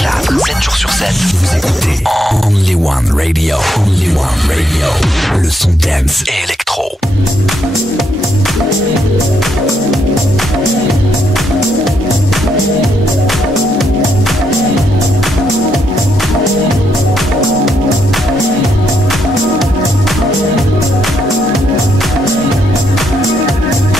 24, 7 jours sur 7. Vous écoutez Only One Radio. Only One Radio. Le son dance électro.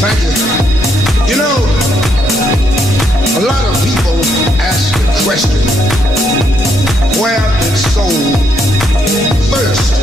Thank you. You know, a lot of people ask the question, where did soul first?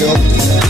You.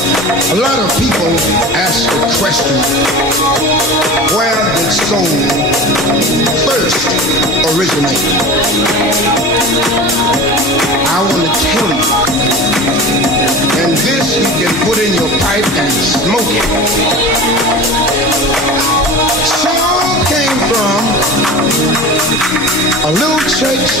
church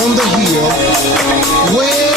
on the hill where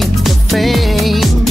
claim fame.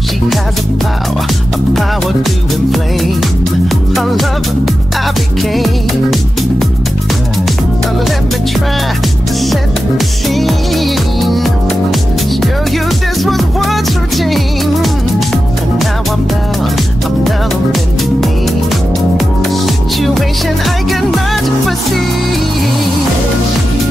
She has a power, a power to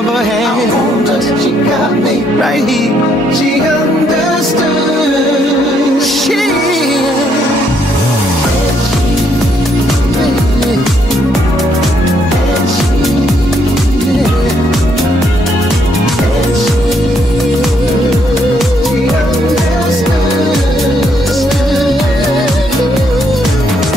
of her hand. I wondered, she got me right here. She understood.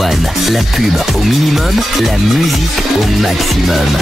La pub au minimum, la musique au maximum.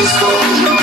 is for.